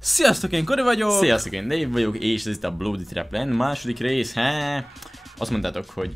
Sziasztok, én Kori vagyok! Sziasztok, én Dave vagyok, és ez itt a Bloody Trapland második rész, he? Azt mondtátok, hogy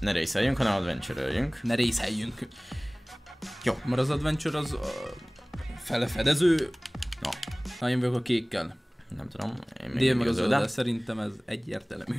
ne részeljünk, hanem adventure Ne részeljünk. Jó, mert az adventure az uh, felefedező. Na. Na, én vagyok a kékkel. Nem tudom, én még Dél meg az de szerintem ez egyértelmű.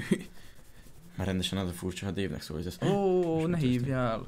Már rendesen az a furcsa, ha Dave-nek szól, hogy ez... Ó, ne hívjál.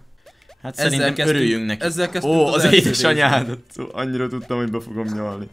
Hát Ezzel szerintem kezdtünk- örüljünk neki. ezzel kezdtünk Ó, az az édesanyádat! Annyira tudtam, hogy be fogom nyalni.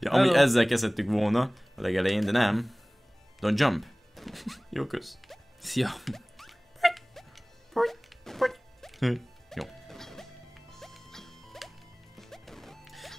Ja, amúgy Hello. ezzel kezdhettük volna a legelején, de nem. Don't jump. Jó, kösz. Szia. Jó.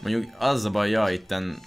Mondjuk az a baj, ja, itten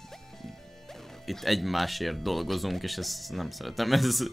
itt egymásért dolgozunk, és ezt nem szeretem, ez...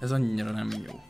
Ez annyira nem jó.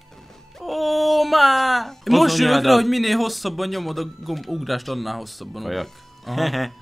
Ó, má! Hozom Most jövök rá, hogy minél hosszabban nyomod a gomb ugrást, annál hosszabban ugrok. Hehe.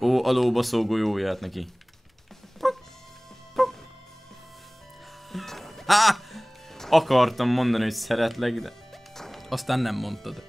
Ó, a lóbaszó golyóját neki. Há! Akartam mondani, hogy szeretlek, de Aztán nem mondtad.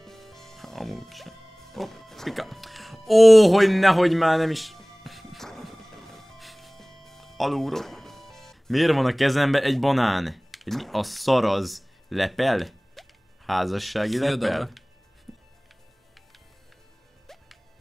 amúgy sem. Hopp, pika. Ó, hogy nehogy már nem is. Alulról. Miért van a kezembe egy banán? Mi a szar az? Lepel? Házassági Szia, lepel?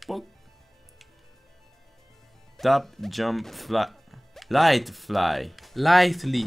Pok. Tap, jump, fly. Light fly. Lightly.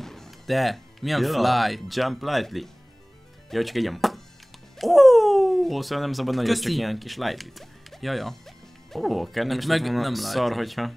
De. Milyen Ja, fly? Jump lightly. Jó, csak egy ilyen... Ó, oh, szóval nem szabad nagyon, Köszi. csak ilyen kis lightly. Ja, ja. Ó, akár nem Itt is meg nem nem szar, lightly. hogyha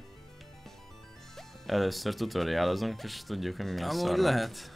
először tutoriálozunk, és tudjuk, hogy mi a Amúgy szar. lehet.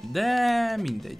De mindegy.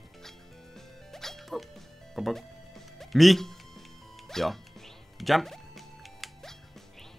Kabak. Mi? Ja. Jump.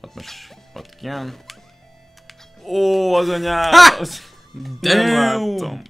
Ott most ott kijön. Ó, az anyád! Az... Nem láttam.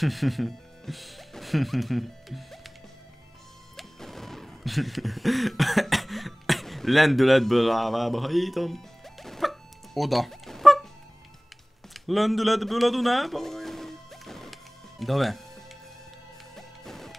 Lendületből lávába hajítom. Oda. Lendületből a Dunába. Dave.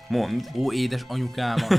Mond. Ó, édes anyukáma.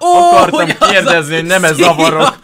Ó, Akartam hogy kérdezni, hogy nem ez zavarok.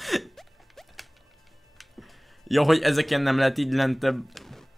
Ja, hogy ezeken nem lehet így lentebb.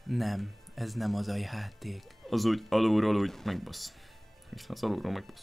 Nem, ez nem az a játék. Az úgy alulról úgy megbasz. Hiszen az alulról megbasz.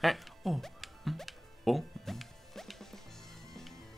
He. Ó. Ó.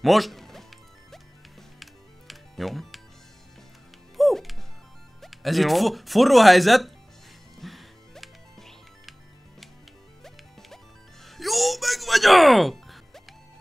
Most. Jó. Ez Jó. itt fo- forró helyzet. Jó, meg vagyok!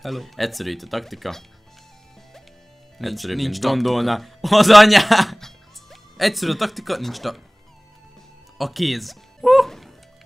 Hello. Egyszerű itt a taktika. Nincs, Egyszerűbb, nincs mint taktika. gondolná. Az anyá! Egyszerű a taktika, nincs ta... A kéz.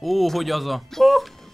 Ó, hogy az a... Menj,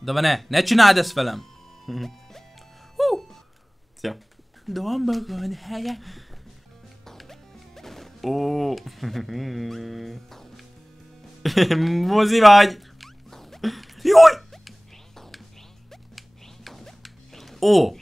De ne, ne csináld ezt velem! Szia. Dombogon helye. Ó. Mozi vagy! Jaj! Ó!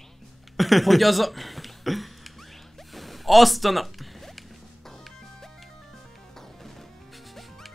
Hogy az a... Azt a.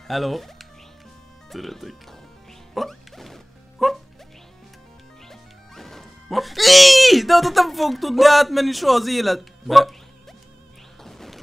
Hello. Íí, de ott nem fog tudni átmenni soha az életbe.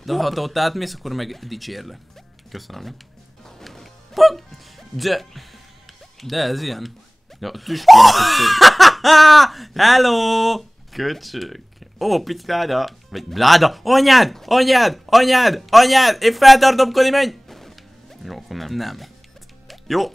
De ha te ott átmész, akkor meg dicsérlek. Köszönöm. De... De ez ilyen. Ja. Ha! Hello! Köcsög. Ó, picsáda. Vagy bláda. Anyád! Anyád! Anyád! Anyád! Én feltartom, Kodi, menj! Jó, akkor nem. Nem. Jó.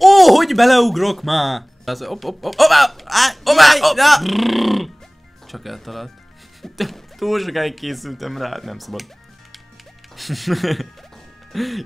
Ó, hogy beleugrok már! Az, op, op, op, op, á, op, á, op, á. Csak eltalált. Túl sokáig készültem rá, nem szabad.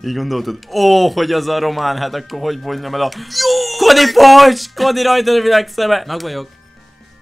Így gondoltad, ó, hogy az a román, hát akkor hogy vonjam el a... Jó! Kodi fos! Kodi rajta a világ szeme! Meg vagyok.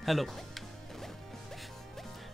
Hello.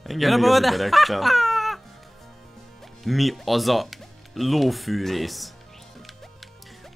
Engem még az. Mi az a lófűrész?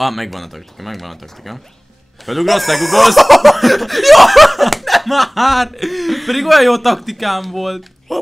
Ah, megvan a taktika, megvan a taktika. Felugrasz, legugolsz! már! Pedig olyan jó taktikám volt.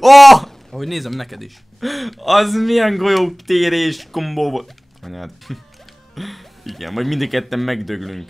oh! Ahogy nézem neked is. Az milyen golyó térés kombó volt. Anyád. Igen, majd mind a ketten megdöglünk.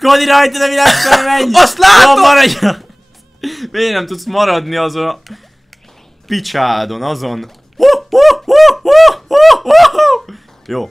Kodi rajta, de világszal menj! Azt látom! Jó, maradj! Miért nem tudsz maradni azon a picsádon, azon? Oh, oh. Jó.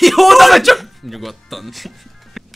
Jó, de csak... Nyugodtan.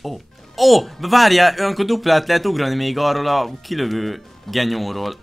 Ó, oh. oh, várjál, olyankor duplát lehet ugrani még arról a kilövő genyóról.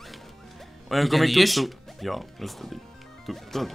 Olyankor még tudsz... Ja, ezt eddig tudtad?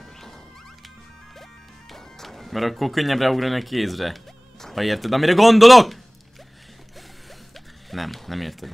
Mert akkor könnyebb ráugrani a kézre. Ha érted, amire gondolok! Nem, nem érted.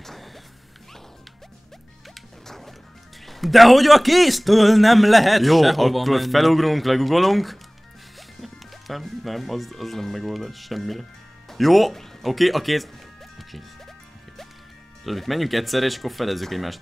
De hogy a kéztől nem lehet Jó, sehova akkor menni. felugrunk, legugolunk. Nem, nem, az, az nem megoldás semmire. Jó, oké, a kéz... A kéz. Okay. Tudod, menjünk egyszerre, és akkor fedezzük egymást.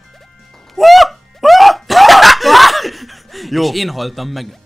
Jó, És én haltam meg.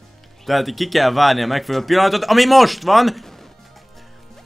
tehát ki kell várni a megfelelő pillanatot, ami most van!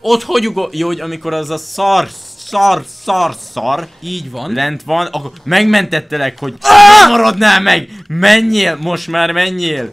Ott hogy ugol... Jó, hogy amikor az a szar, szar, szar, szar Így van. lent van, akkor megmentettelek, hogy nem maradnál meg! Menjél, most már menjél!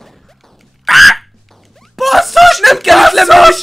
Basszus, nem kellett lemenni!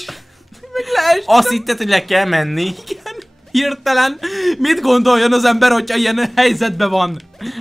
Meg leestem. Azt hitted, hogy le kell menni? Igen. Hirtelen. Mit gondoljon az ember, hogyha ilyen helyzetben van?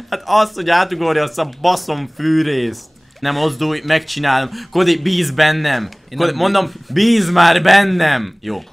Hát azt, hogy átugorja azt a baszom fűrészt. Nem mozdulj, megcsinálom. Kodi, bíz bennem. Kodi, mondom, bíz már bennem. Jó.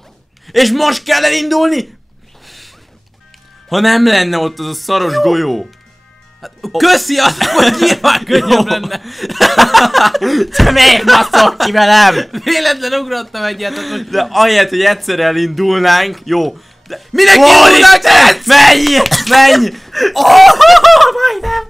És most kell elindulni? Ha nem lenne ott az a szaros golyó. Köszi azt, hogy nyilván Jó. könnyebb lenne. Te miért baszol ki velem? Véletlen ugrottam egyet, hát most... De ahelyett, hogy egyszer elindulnánk, jó. De Mindenki Kodi, indulnak, Menj! Menj! Oh, majdnem!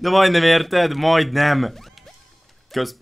De majdnem érted? Majdnem. Kösz.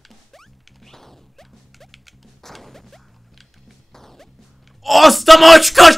Azt a macskos!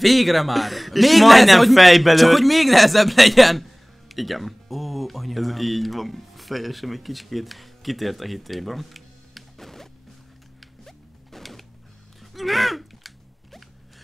Végre már. És majdnem fejbe Csak lőtt. hogy még nehezebb legyen. Igen. Ó, anya. Ez így van. Fejesem egy kicsikét kitért a hitében.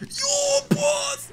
Jó, bassz!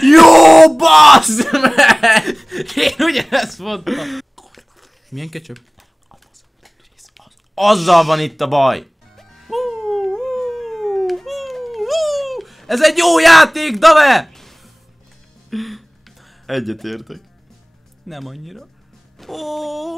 Jó, bassz meg! Én ugyanezt mondtam. Milyen ketchup? Azzal van itt a baj. Ez egy jó játék, Dave! Egyetértek. Nem annyira. Ó,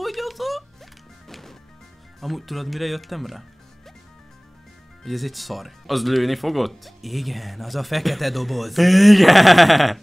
hogy az a... Amúgy tudod mire jöttem rá? Hogy ez egy szar. Az lőni fogott? Igen, az a fekete doboz. Igen!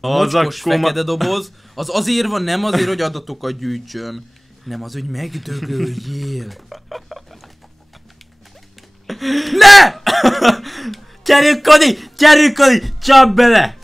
Az Mocskos akkor ma... fekete doboz, az azért van, nem azért, hogy adatokat gyűjtsön, nem az, hogy megdögöljél. Ne! Gyerünk, Kodi! Gyerünk, Kodi! Csap bele!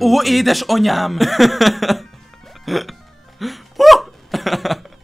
Ó, édes anyám!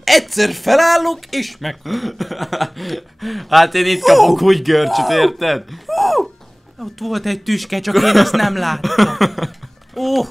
Egyszer felállok, és meg... Hát én itt kapok úgy görcsöt, érted? Ott volt egy tüske, csak én ezt nem láttam. Ó,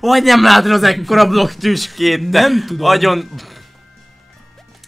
Hogy nem látod az ekkora blokk tüskét? Nem tudom. Agyon...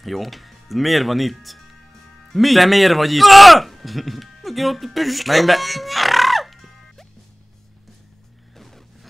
Jó. Miért van itt? mi? Te miért vagy itt? Ah! Menj be!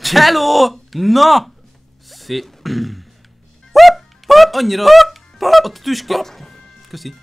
Hello! Na! Szé... Annyira... Ott a tüske... Köszi.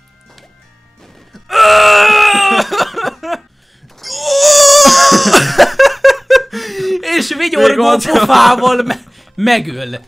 És vigyorgó pofával me megöl.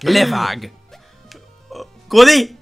Levág. Kodi!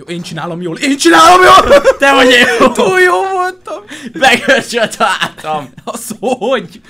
Jó, én csinálom jól, én csinálom jól! Te vagy jó! Túl jó voltam! Megörcsöt álltam! Az hogy?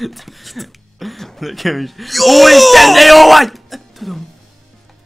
Nekem is. Úristen, de jó vagy! Tudom.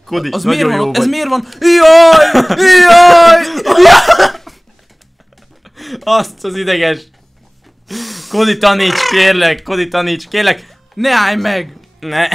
Kodi, Az miért nagyon van? jó ott? Ez miért van? Jaj! Jaj! Azt az ideges. Kodi taníts, kérlek, Kodi taníts, kérlek. Ne állj meg! Ne.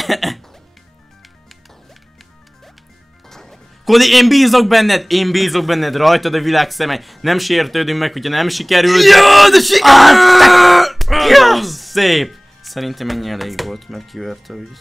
Kodi, én bízok benned, én bízok benned, rajtad a világ szeme. Nem sértődünk meg, hogyha nem sikerült. Jó, de sikerült! Szép! Szerintem ennyi elég volt, mert kivert a víz.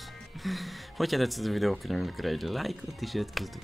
Hogyha tetszett a videó, akkor nyomjuk rá egy lájkot és ötközdük.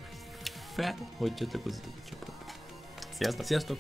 fel, hogy csatlakozzatok a csapat. Sziasztok! Sziasztok!